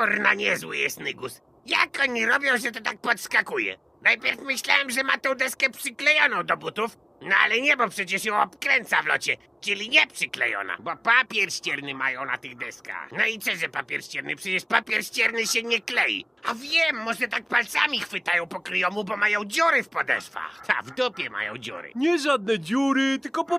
Kurna, niezły jest Nygus. Jak oni robią, że to tak podskakuje? Najpierw myślałem, że ma tą deskę przyklejoną do butów, no ale nie, bo przecież ją obkręca w locie, czyli nie przyklejona, bo papier ścierny mają na tych deskach. No i co, że papier ścierny? Przecież papier ścierny się nie klei. A wiem, może tak palcami chwytają po kryjomu, bo mają dziury w podeszwach. A w dupie mają dziury. Nie żadne dziury, tylko po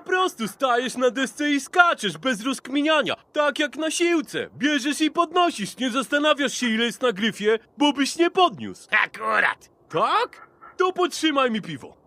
prostu stajesz na desce i skaczesz bez rozkminiania. Tak jak na siłce. Bierzesz i podnosisz, nie zastanawiasz się ile jest na gryfie, bo byś nie podniósł. Akurat. Tak? To potrzymaj mi piwo.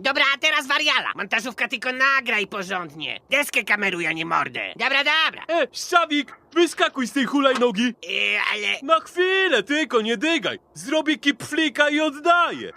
Dobra, a teraz wariala. Montażówka tylko nagraj porządnie. Deskę kameruj, a nie mordę. Dobra, dobra. E, Szczawik, wyskakuj z tej hulajnogi. Yy, ale... Na chwilę, tylko nie dygaj. Zrobię kipflika i oddaję.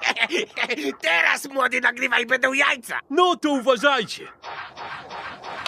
Teraz młody nagrywaj, będą jajca. No to uważajcie.